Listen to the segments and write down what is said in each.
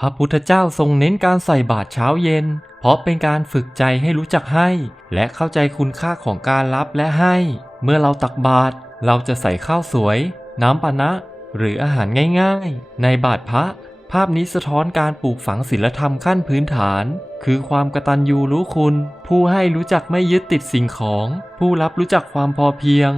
พระพุทธเจ้าทรงเน้นการใส่บาตรเช้าเย็น เพราะเป็นการฝึกใจให้รู้จักให้ และเข้าใจคุณค่าของการรับและให้ เมื่อเราตักบาตรเราจะใส่ข้าวสวย น้ำปานะ หรืออาหารง่ายๆ ในบาตรพระ ภาพนี้สะท้อนการปลูกฝังศีลธรรมขั้นพื้นฐาน คือความกตัญญูรู้คุณ ผู้ให้รู้จักไม่ยึดติดสิ่งของ ผู้รับรู้จักความพอเพียง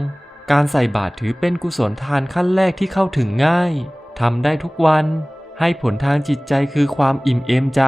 การใส่บาตรถือเป็นกุศลทานขั้นแรกที่เข้าถึงง่ายทำได้ทุกวัน ให้ผลทางจิตใจคือความอิ่มเอมใจ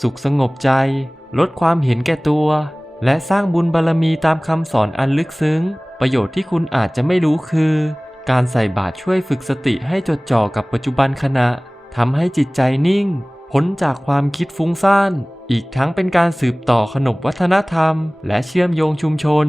สุขสงบใจ ลดความเห็นแก่ตัว และสร้างบุญบารมีตามคำสอนอันลึกซึ้ง ประโยชน์ที่คุณอาจจะไม่รู้คือ การใส่บาตรช่วยฝึกสติให้จดจ่อกับปัจจุบันขณะทำให้จิตใจนิ่ง พ้นจากความคิดฟุ้งซ่าน อีกทั้งเป็นการสืบต่อขนบวัฒนธรรม และเชื่อมโยงชุมชน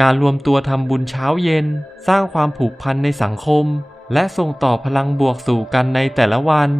การรวมตัวทำบุญเช้าเย็น สร้างความผูกพันในสังคม และส่งต่อพลังบวกสู่กันในแต่ละวัน